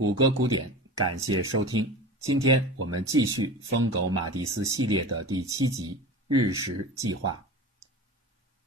谷歌古典，感谢收听。今天我们继续《疯狗马蒂斯》系列的第七集《日食计划》。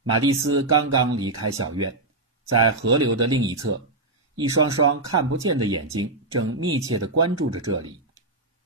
马蒂斯刚刚离开小院，在河流的另一侧，一双双看不见的眼睛正密切地关注着这里。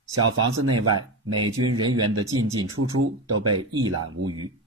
小房子内外，美军人员的进进出出都被一览无余。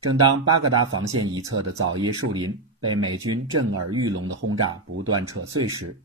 正当巴格达防线一侧的枣叶树林被美军震耳欲聋的轰炸不断扯碎时，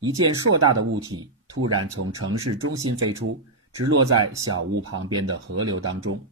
一件硕大的物体突然从城市中心飞出，直落在小屋旁边的河流当中。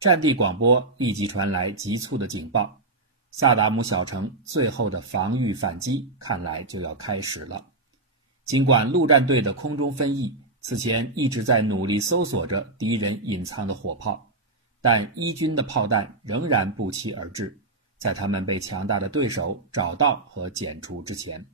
战地广播立即传来急促的警报：萨达姆小城最后的防御反击看来就要开始了。尽管陆战队的空中分翼此前一直在努力搜索着敌人隐藏的火炮。但伊军的炮弹仍然不期而至，在他们被强大的对手找到和剪除之前，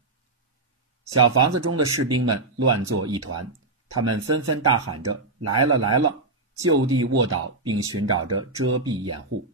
小房子中的士兵们乱作一团，他们纷纷大喊着“来了来了”，就地卧倒，并寻找着遮蔽掩护。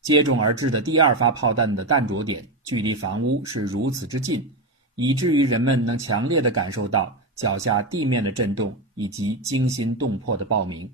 接踵而至的第二发炮弹的弹着点距离房屋是如此之近，以至于人们能强烈地感受到脚下地面的震动以及惊心动魄的爆鸣。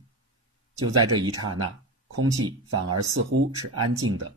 就在这一刹那。空气反而似乎是安静的，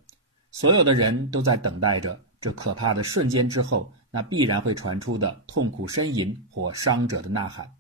所有的人都在等待着这可怕的瞬间之后，那必然会传出的痛苦呻吟或伤者的呐喊。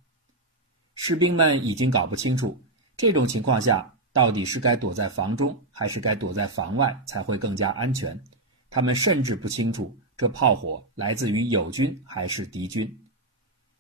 士兵们已经搞不清楚，这种情况下到底是该躲在房中，还是该躲在房外才会更加安全。他们甚至不清楚这炮火来自于友军还是敌军。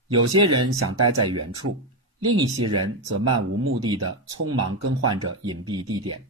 有些人想待在远处。另一些人则漫无目的的匆忙更换着隐蔽地点，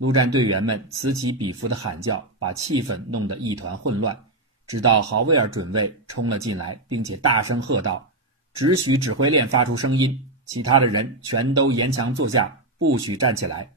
陆战队员们此起彼伏的喊叫，把气氛弄得一团混乱。直到豪威尔准尉冲了进来，并且大声喝道：“只许指挥链发出声音，其他的人全都沿墙坐下，不许站起来。”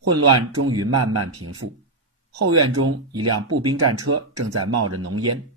混乱终于慢慢平复。后院中，一辆步兵战车正在冒着浓烟。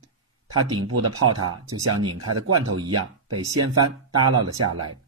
它顶部的炮塔就像拧开的罐头一样被掀翻耷拉了下来，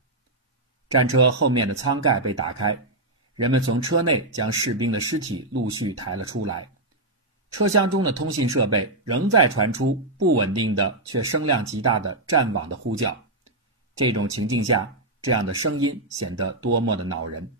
战车后面的舱盖被打开，人们从车内将士兵的尸体陆续抬了出来。车厢中的通信设备仍在传出不稳定的却声量极大的战网的呼叫。这种情境下，这样的声音显得多么的恼人。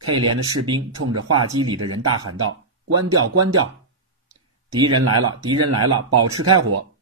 K 连的士兵冲着话机里的人大喊道：“关掉，关掉！敌人来了，敌人来了，保持开火！”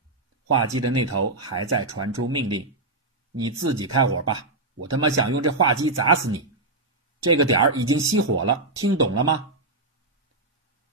话机的那头还在传出命令：“你自己开火吧，我他妈想用这话机砸死你！”这个点儿已经熄火了，听懂了吗？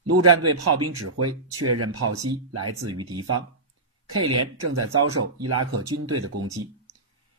陆战队炮兵指挥确认炮击来自于敌方，K 连正在遭受伊拉克军队的攻击。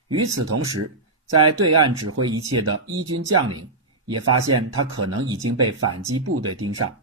与此同时，在对岸指挥一切的伊军将领也发现他可能已经被反击部队盯上，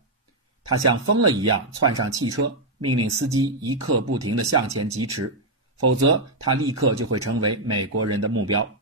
他像疯了一样窜上汽车。命令司机一刻不停地向前疾驰，否则他立刻就会成为美国人的目标。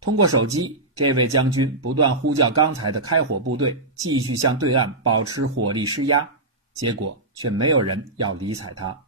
通过手机，这位将军不断呼叫刚才的开火部队继续向对岸保持火力施压，结果却没有人要理睬他。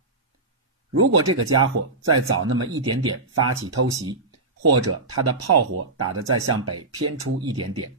如果这个家伙再早那么一点点发起偷袭，或者他的炮火打得再向北偏出一点点，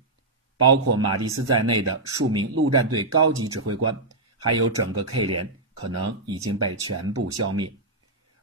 包括马蒂斯在内的数名陆战队高级指挥官，还有整个 K 连。可能已经被全部消灭，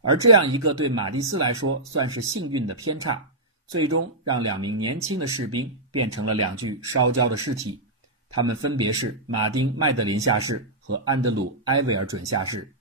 而这样一个对马蒂斯来说算是幸运的偏差，最终让两名年轻的士兵变成了两具烧焦的尸体。他们分别是马丁·麦德林下士和安德鲁·埃维尔准下士。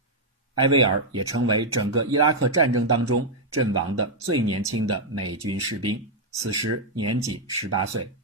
埃维尔也成为整个伊拉克战争当中阵亡的最年轻的美军士兵，此时年仅十八岁。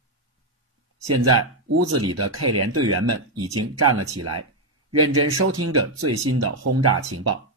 现在屋子里的 K 连队员们已经站了起来。认真收听着最新的轰炸情报，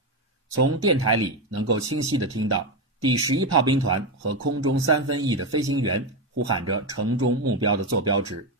从电台里能够清晰地听到第十一炮兵团和空中三分翼的飞行员呼喊着城中目标的坐标值。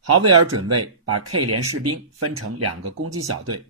豪威尔准尉把 K 连士兵分成两个攻击小队，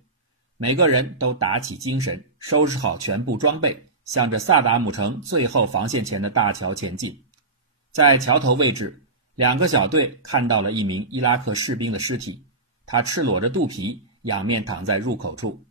每个人都打起精神，收拾好全部装备，向着萨达姆城最后防线前的大桥前进。在桥头位置，两个小队看到了一名伊拉克士兵的尸体，他赤裸着肚皮。仰面躺在入口处，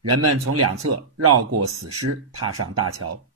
人们从两侧绕过死尸，踏上大桥。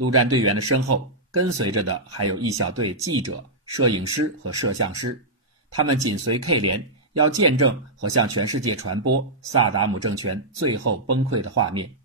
陆战队员的身后跟随着的还有一小队记者、摄影师和摄像师，他们紧随 K 连，要见证和向全世界传播萨达姆政权最后崩溃的画面。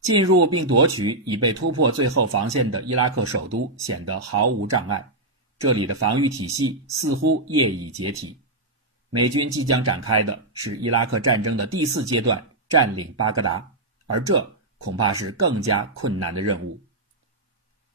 进入并夺取已被突破最后防线的伊拉克首都显得毫无障碍。这里的防御体系似乎业已解体。美军即将展开的是伊拉克战争的第四阶段——占领巴格达，而这恐怕是更加困难的任务。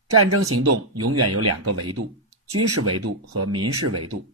战争行动永远有两个维度：军事维度和民事维度。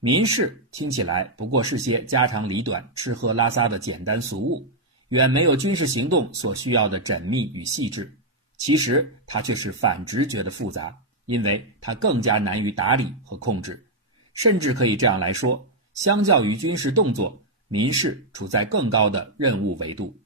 民事听起来不过是些家长里短、吃喝拉撒的简单俗物。远没有军事行动所需要的缜密与细致，其实它却是反直觉的复杂，因为它更加难于打理和控制，甚至可以这样来说：相较于军事动作，民事处在更高的任务维度。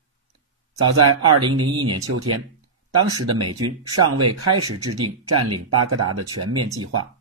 早在2001年秋天，当时的美军尚未开始制定占领巴格达的全面计划，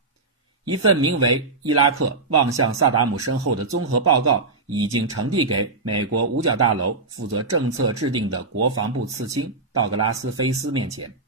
一份名为《伊拉克望向萨达姆身后的综合报告》。已经呈递给美国五角大楼负责政策制定的国防部次卿道格拉斯·菲斯面前。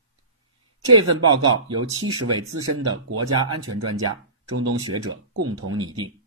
这份报告由七十位资深的国家安全专家、中东学者共同拟定。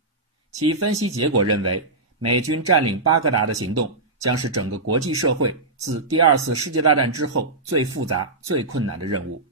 其分析结果认为，美军占领巴格达的行动将是整个国际社会自第二次世界大战之后最复杂、最困难的任务。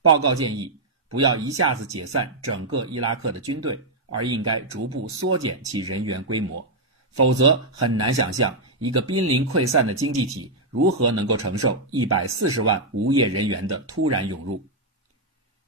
报告建议，不要一下子解散整个伊拉克的军队，而应该逐步缩减其人员规模。否则很难想象一个濒临溃散的经济体如何能够承受一百四十万无业人员的突然涌入。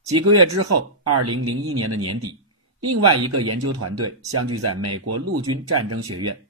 几个月之后，二零零一年的年底，另外一个研究团队相聚在美国陆军战争学院，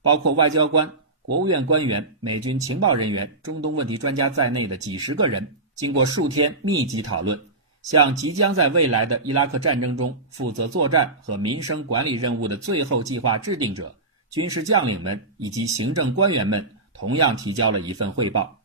包括外交官、国务院官员、美军情报人员、中东问题专家在内的几十个人，经过数天密集讨论，向即将在未来的伊拉克战争中负责作战和民生管理任务的最后计划制定者。军事将领们以及行政官员们同样提交了一份汇报，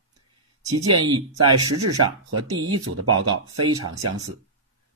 其建议在实质上和第一组的报告非常相似。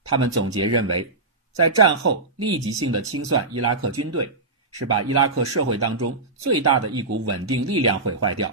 他们总结认为，在战后立即性的清算伊拉克军队，是把伊拉克社会当中最大的一股稳定力量毁坏掉；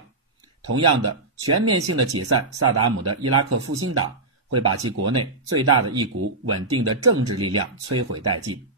同样的，全面性的解散萨达姆的伊拉克复兴党，会把其国内最大的一股稳定的政治力量摧毁殆尽。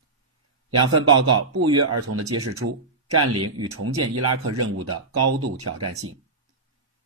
两份报告不约而同地揭示出。占领与重建伊拉克任务的高度挑战性，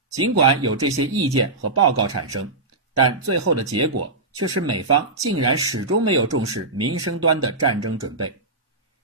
尽管有这些意见和报告产生，但最后的结果却是美方竟然始终没有重视民生端的战争准备，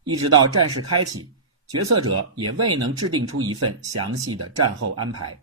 一直到战事开启，决策者也未能制定出一份详细的战后安排。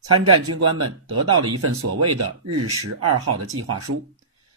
参战军官们得到了一份所谓的“日食二号”的计划书，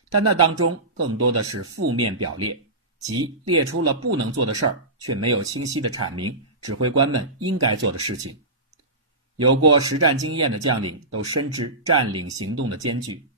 但那当中更多的是负面表列。即列出了不能做的事儿，却没有清晰的阐明指挥官们应该做的事情。有过实战经验的将领都深知占领行动的艰巨。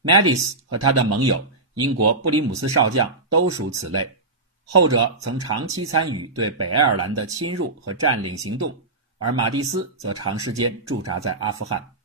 马蒂斯和他的盟友英国布里姆斯少将都属此类，后者曾长期参与对北爱尔兰的侵入和占领行动，而马蒂斯则长时间驻扎在阿富汗。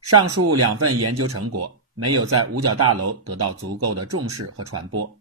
上述两份研究成果没有在五角大楼得到足够的重视和传播。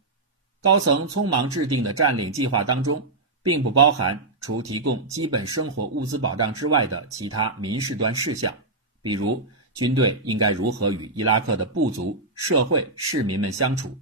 高层匆忙制定的占领计划当中，并不包含除提供基本生活物资保障之外的其他民事端事项，比如军队应该如何与伊拉克的部族、社会、市民们相处，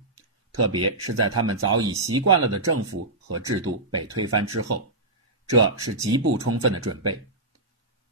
特别是在他们早已习惯了的政府和制度被推翻之后，这是极不充分的准备。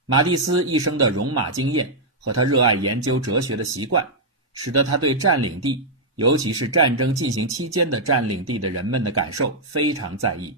马蒂斯一生的戎马经验和他热爱研究哲学的习惯，使得他对占领地。尤其是战争进行期间的占领地的人们的感受非常在意。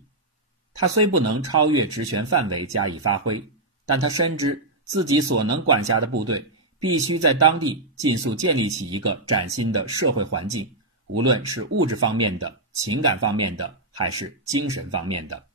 他虽不能超越职权范围加以发挥，但他深知自己所能管辖的部队必须在当地尽速建立起一个崭新的社会环境，无论是物质方面的、情感方面的，还是精神方面的。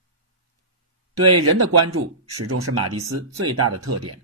对人的关注始终是马蒂斯最大的特点。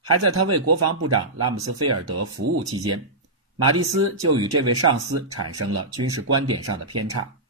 还在他为国防部长拉姆斯菲尔德服务期间。马蒂斯就与这位上司产生了军事观点上的偏差。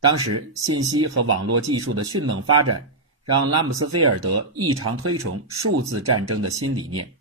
当时，信息和网络技术的迅猛发展，让拉姆斯菲尔德异常推崇数字战争的新理念。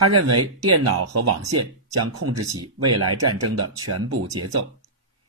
他认为，电脑和网线将控制起未来战争的全部节奏。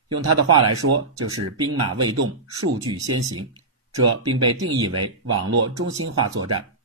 用他的话来说，就是“兵马未动，数据先行”。这并被定义为网络中心化作战。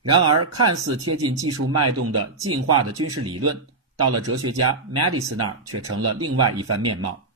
然而，看似贴近技术脉动的进化的军事理论。到了哲学家马蒂斯那儿，却成了另外一番面貌。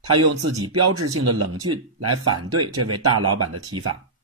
他用自己标志性的冷峻来反对这位大老板的提法。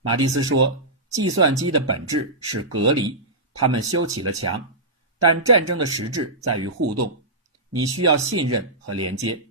马蒂斯说：“计算机的本质是隔离，他们修起了墙，但战争的实质在于互动，你需要信任和连接。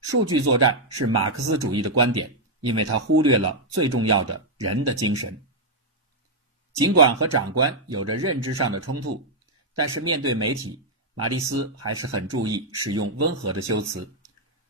数据作战是马克思主义的观点，因为他忽略了最重要的人的精神。尽管和长官有着认知上的冲突，但是面对媒体，马蒂斯还是很注意使用温和的修辞。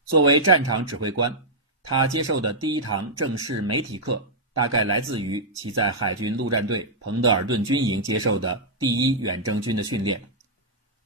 作为战场指挥官，他接受的第一堂正式媒体课，大概来自于其在海军陆战队彭德尔顿军营接受的第一远征军的训练。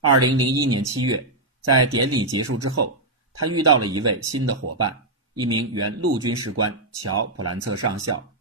二零零一年七月，在典礼结束之后。他遇到了一位新的伙伴，一名原陆军士官乔·普兰策上校。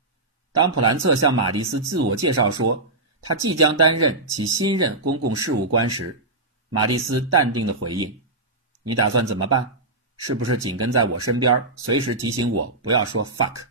当普兰策向马蒂斯自我介绍说他即将担任其新任公共事务官时，马蒂斯淡定地回应：“你打算怎么办？是不是紧跟在我身边，随时提醒我不要说 fuck？”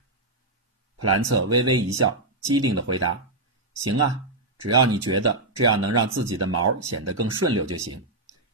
普兰策微微一笑，机灵地回答：“行啊，只要你觉得这样能让自己的毛显得更顺溜就行。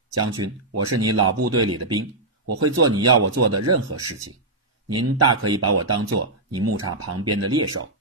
将军，我是你老部队里的兵。”我会做你要我做的任何事情，您大可以把我当做你牧场旁边的猎手。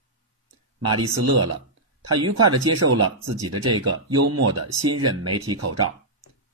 玛丽斯乐了，他愉快地接受了自己的这个幽默的新任媒体口罩。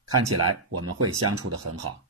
看起来我们会相处得很好。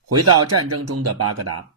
回到战争中的巴格达，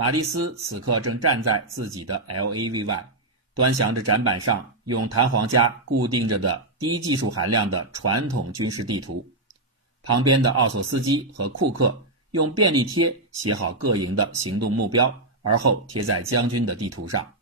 马蒂斯此刻正站在自己的 LAV 外，端详着展板上用弹簧夹固定着的低技术含量的传统军事地图。旁边的奥索斯基和库克。用便利贴写好各营的行动目标，而后贴在将军的地图上。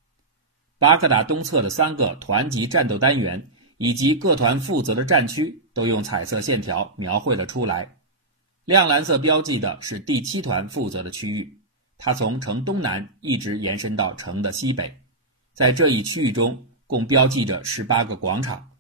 巴格达东侧的三个团级战斗单元以及各团负责的战区都用彩色线条描绘了出来。亮蓝色标记的是第七团负责的区域，它从城东南一直延伸到城的西北。在这一区域中，共标记着十八个广场。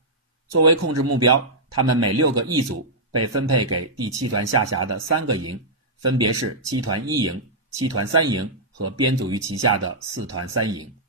作为控制目标，他们每六个一组被分配给第七团下辖的三个营。分别是七团一营、七团三营和编组于其下的四团三营。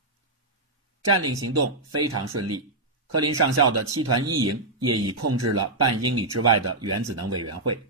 占领行动非常顺利。科林上校的七团一营业已控制了半英里之外的原子能委员会，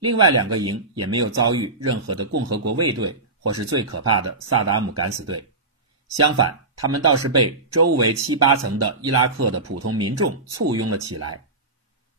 另外两个营也没有遭遇任何的共和国卫队或是最可怕的萨达姆敢死队。相反，他们倒是被周围七八层的伊拉克的普通民众簇拥了起来。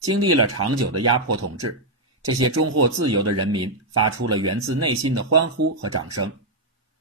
经历了长久的压迫统治。这些终获自由的人民发出了源自内心的欢呼和掌声，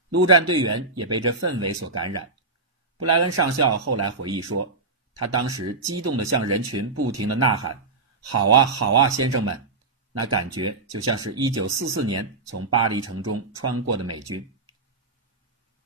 陆战队员也被这氛围所感染。布莱恩上校后来回忆说，他当时激动地向人群不停地呐喊：“好啊，好啊，先生们！”那感觉就像是一九四四年从巴黎城中穿过的美军。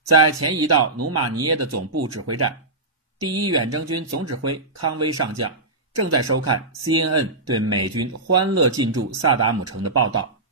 在前移到努马尼耶的总部指挥站，第一远征军总指挥康威上将。正在收看 CNN 对美军欢乐进驻萨达姆城的报道。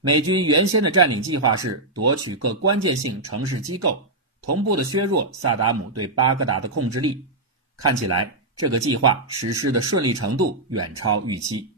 美军原先的占领计划是夺取各关键性城市机构，同步的削弱萨达姆对巴格达的控制力。看起来，这个计划实施的顺利程度远超预期。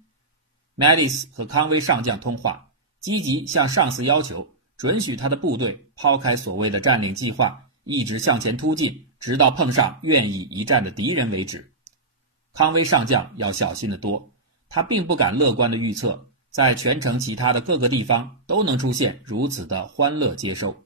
麦迪斯和康威上将通话，积极向上司要求准许他的部队抛开所谓的占领计划，一直向前突进，直到碰上愿意一战的敌人为止。康威上将要小心得多，他并不敢乐观地预测，在全城其他的各个地方都能出现如此的欢乐接收。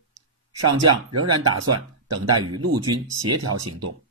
上将仍然打算等待与陆军协调行动。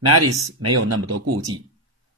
麦迪斯没有那么多顾忌，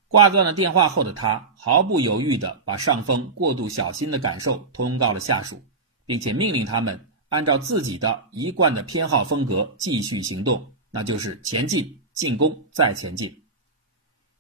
挂断了电话后的他毫不犹豫地把上峰过度小心的感受通告了下属，并且命令他们按照自己的一贯的偏好风格继续行动，那就是前进、进攻、再前进。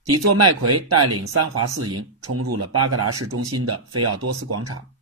底座麦奎带领三华四营冲入了巴格达市中心的菲奥多斯广场。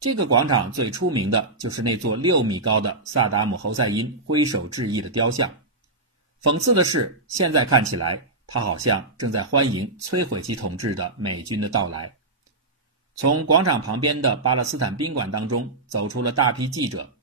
这个广场最出名的就是那座六米高的萨达姆侯赛因挥手致意的雕像。讽刺的是，现在看起来他好像正在欢迎摧毁其统治的美军的到来。从广场旁边的巴勒斯坦宾馆当中走出了大批记者，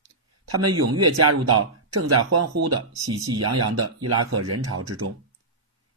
他们踊跃加入到正在欢呼的喜气洋洋的伊拉克人潮之中。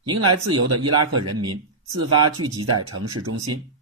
迎来自由的伊拉克人民自发聚集在城市中心。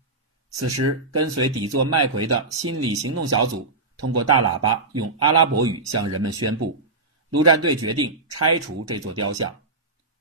此时，跟随底座麦奎的心理行动小组通过大喇叭用阿拉伯语向人们宣布：陆战队决定拆除这座雕像。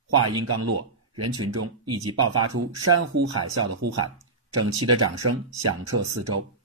话音刚落，人群中立即爆发出山呼海啸的呼喊，整齐的掌声响彻四周。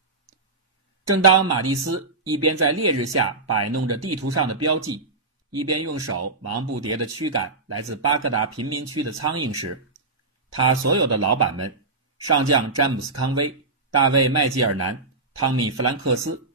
正当马蒂斯一边在烈日下摆弄着地图上的标记。一边用手忙不迭地驱赶来自巴格达贫民区的苍蝇时，他所有的老板们，上将詹姆斯·康威、大卫·麦吉尔南、汤米·弗兰克斯，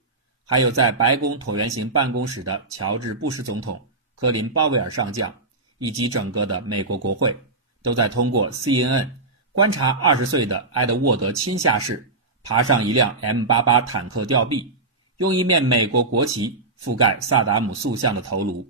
还有在白宫椭圆形办公室的乔治·布什总统、科林·鲍威尔上将，以及整个的美国国会，都在通过 CNN 观察二十岁的埃德沃德亲下士爬上一辆 M88 坦克吊臂，用一面美国国旗覆盖萨达姆塑像的头颅。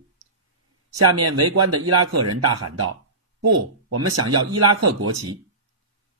下面围观的伊拉克人大喊道：“不，我们想要伊拉克国旗！”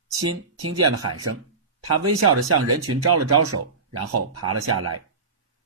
亲听见了喊声，他微笑着向人群招了招手，然后爬了下来。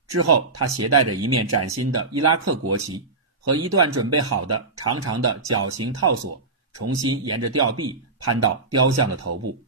之后，他携带着一面崭新的伊拉克国旗和一段准备好的长长的绞刑套索，重新沿着吊臂攀到雕像的头部。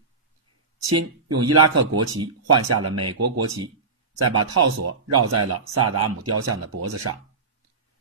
亲用伊拉克国旗换下了美国国旗，再把套索绕在了萨达姆雕像的脖子上。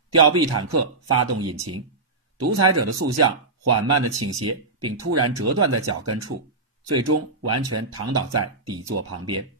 吊臂坦克发动引擎，独裁者的塑像缓慢地倾斜，并突然折断在脚跟处，最终完全躺倒在底座旁边。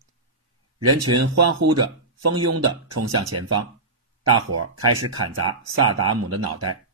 人群欢呼着，蜂拥地冲向前方，大伙儿开始砍砸萨达姆的脑袋。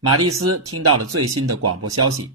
马蒂斯听到了最新的广播消息：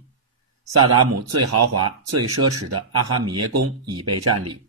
萨达姆最豪华、最奢侈的阿哈米耶宫已被占领。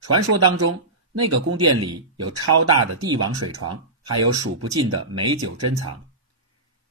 传说当中，那个宫殿里有超大的帝王水床。还有数不尽的美酒珍藏。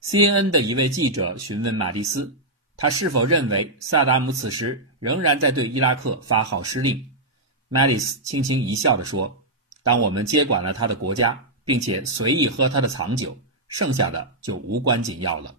CNN 的一位记者询问马蒂斯，他是否认为萨达姆此时仍然在对伊拉克发号施令。马蒂斯轻轻一笑地说：“当我们接管了他的国家，并且随意喝他的藏酒，剩下的就无关紧要了。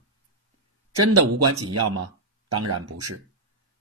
真的无关紧要吗？当然不是。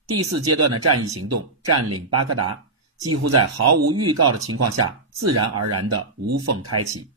第四阶段的战役行动占领巴格达，几乎在毫无预告的情况下，自然而然的无缝开启。”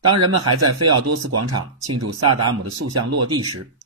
当人们还在菲奥多斯广场庆祝萨达姆的塑像落地时，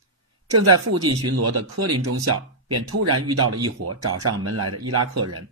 正在附近巡逻的科林中校便突然遇到了一伙找上门来的伊拉克人。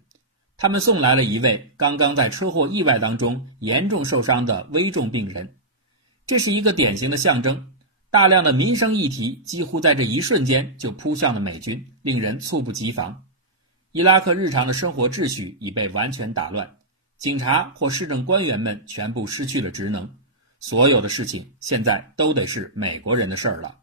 他们送来了一位刚刚在车祸意外当中严重受伤的危重病人。这是一个典型的象征。大量的民生议题几乎在这一瞬间就扑向了美军，令人猝不及防。伊拉克日常的生活秩序已被完全打乱，警察或市政官员们全部失去了职能。所有的事情现在都得是美国人的事儿了。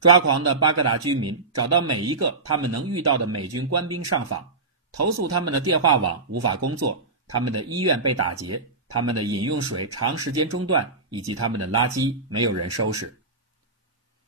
抓狂的巴格达居民找到每一个他们能遇到的美军官兵上访，投诉他们的电话网无法工作，他们的医院被打劫，他们的饮用水长时间中断，以及他们的垃圾没有人收拾。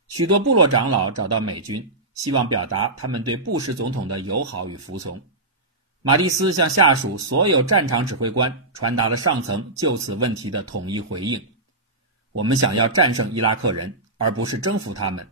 许多部落长老找到美军，希望表达他们对布什总统的友好与服从。马蒂斯向下属所有战场指挥官传达了上层就此问题的统一回应。我们想要战胜伊拉克人，而不是征服他们。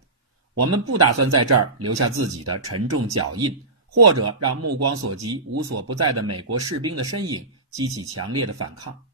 我们不打算在这儿留下自己的沉重脚印，或者让目光所及、无所不在的美国士兵的身影激起强烈的反抗。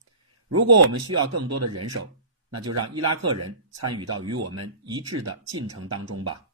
如果我们需要更多的人手，那就让伊拉克人参与到与我们一致的进程当中吧。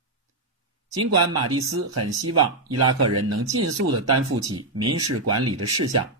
尽管马蒂斯很希望伊拉克人能尽速地担负起民事管理的事项，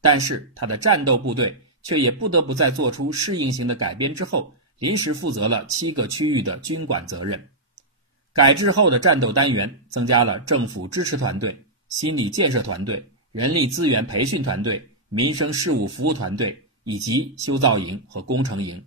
但是他的战斗部队。却也不得不在做出适应性的改编之后，临时负责了七个区域的军管责任。改制后的战斗单元增加了政府支持团队、心理建设团队、人力资源培训团队、民生事务服务团队以及修造营和工程营。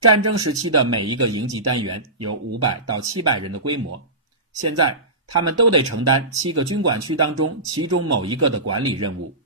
战争时期的每一个营级单元有五百到七百人的规模，现在他们都得承担七个军管区当中其中某一个的管理任务。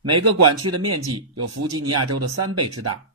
每个管区的面积有弗吉尼亚州的三倍之大，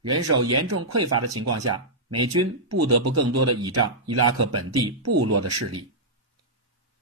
人手严重匮乏的情况下，美军不得不更多的倚仗伊拉克本地部落的势力。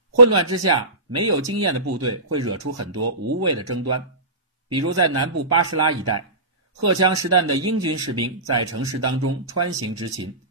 混乱之下，没有经验的部队会惹出很多无谓的争端，比如在南部巴士拉一带，荷枪实弹的英军士兵在城市当中穿行执勤，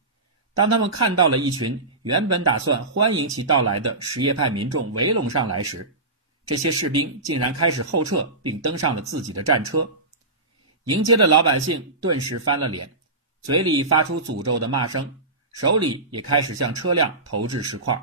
当他们看到了一群原本打算欢迎其到来的什叶派民众围拢上来时，这些士兵竟然开始后撤，并登上了自己的战车。迎接的老百姓顿时翻了脸，嘴里发出诅咒的骂声，手里也开始向车辆投掷石块。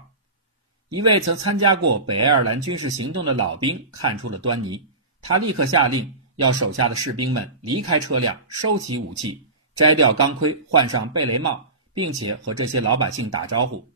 一位曾参加过北爱尔兰军事行动的老兵看出了端倪，他立刻下令要手下的士兵们离开车辆，收起武器，摘掉钢盔，换上贝雷帽，并且和这些老百姓打招呼。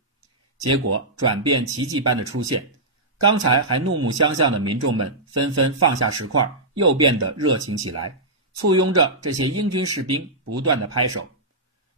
结果转变奇迹般的出现。刚才还怒目相向的民众们纷纷放下石块，又变得热情起来，簇拥着这些英军士兵不断的拍手。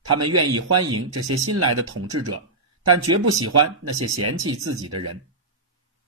他们愿意欢迎这些新来的统治者，但绝不喜欢那些嫌弃自己的人。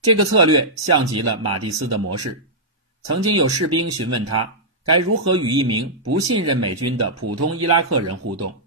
这个策略像极了马蒂斯的模式。曾经有士兵询问他该如何与一名不信任美军的普通伊拉克人互动，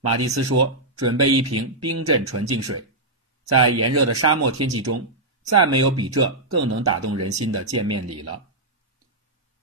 马蒂斯说：“准备一瓶冰镇纯净水。”在炎热的沙漠天气中，再没有比这更能打动人心的见面礼了。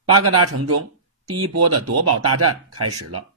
巴格达城中，第一波的夺宝大战开始了，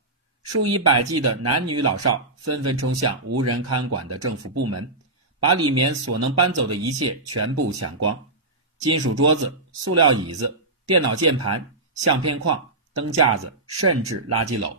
数以百计的男女老少纷纷冲向无人看管的政府部门。把里面所能搬走的一切全部抢光，金属桌子、塑料椅子、电脑键盘、相片框、灯架子，甚至垃圾篓。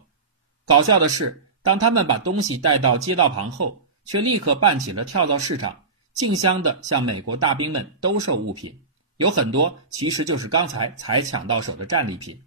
搞笑的是，当他们把东西带到街道旁后，却立刻办起了跳蚤市场，竞相的向美国大兵们兜售物品。有很多其实就是刚才才抢到手的战利品。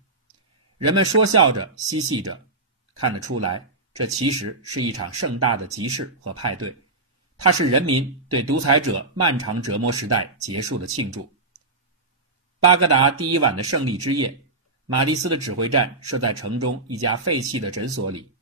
人们说笑着嬉戏着，看得出来，这其实是一场盛大的集市和派对。它是人民对独裁者漫长折磨时代结束的庆祝。巴格达第一晚的胜利之夜，马蒂斯的指挥站设在城中一家废弃的诊所里，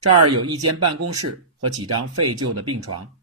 这儿有一间办公室和几张废旧的病床。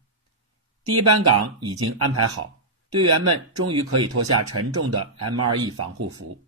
第一班岗已经安排好，队员们终于可以脱下沉重的 MRE 防护服，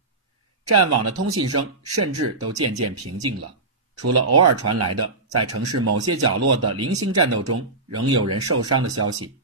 战网的通信声甚至都渐渐平静了。除了偶尔传来的在城市某些角落的零星战斗中仍有人受伤的消息，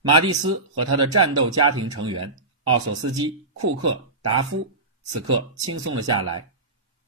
马蒂斯和他的战斗家庭成员奥索斯基、库克、达夫此刻轻松了下来。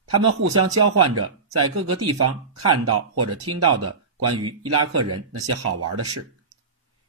他们互相交换着在各个地方看到或者听到的关于伊拉克人那些好玩的事。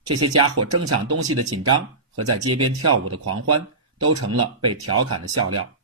这些家伙争抢东西的紧张和在街边跳舞的狂欢，都成了被调侃的笑料。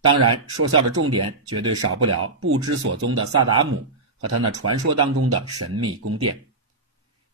当然，说笑的重点绝对少不了不知所踪的萨达姆和他那传说当中的神秘宫殿。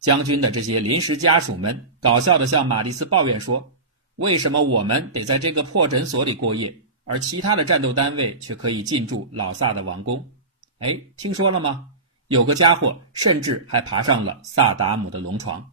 将军的这些临时家属们搞笑地向马蒂斯抱怨说：“为什么我们得在这个破诊所里过夜，而其他的战斗单位却可以进驻老萨的王宫？”哎，听说了吗？有个家伙甚至还爬上了萨达姆的龙床。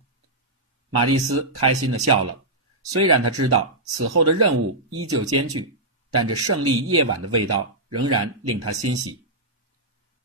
马蒂斯开心地笑了，虽然他知道此后的任务依旧艰巨。但这胜利夜晚的味道仍然令他欣喜。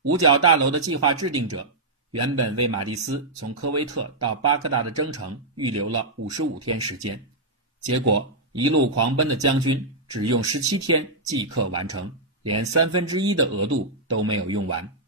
五角大楼的计划制定者原本为马蒂斯从科威特到巴格达的征程预留了五十五天时间，结果一路狂奔的将军只用十七天即刻完成，连三分之一的额度都没有用完。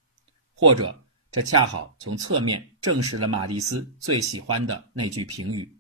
或者，这恰好从侧面证实了马蒂斯最喜欢的那句评语：“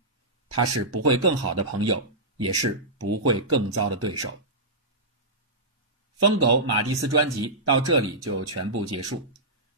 他是不会更好的朋友，也是不会更糟的对手。”疯狗马蒂斯专辑到这里就全部结束。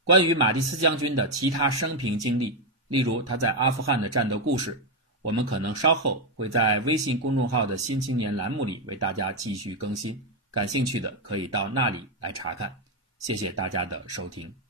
关于马蒂斯将军的其他生平经历，例如他在阿富汗的战斗故事，我们可能稍后会在微信公众号的新青年栏目里为大家继续更新。感兴趣的可以到那里来查看。谢谢大家的收听。